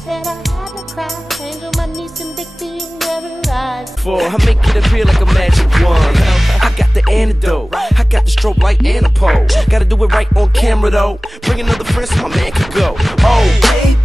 said I had to cry. Angel, my niece, and Big B in your eyes. For I make it appear like a magic wand. I got the antidote. I got the strobe light and a pole. Gotta do it right on camera though. Bring another friend so my man can go. Oh, Hey baby,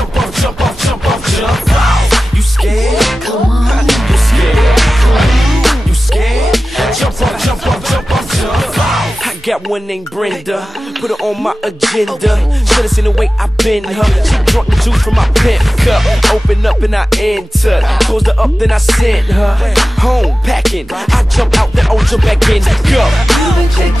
got one named Brenda, put her on my agenda. Should've seen the way I been her. She drunk the juice from my pimp cup. Open up and I enter. Closed her up, then I sent her home packing. I jump out, then I'll jump back in. Go.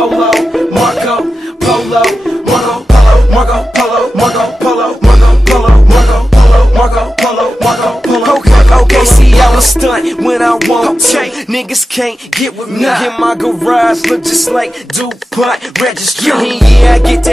Polo, Marco, Polo, Marco, Polo, Marco, Polo, Marco, Polo, Marco, Polo, Marco, Polo, Marco, Polo, Marco, Polo. Okay, okay, see I'm a stunt when I want to. Niggas can't get with me in my garage. Look just like DuPont registry. Yeah, I get that.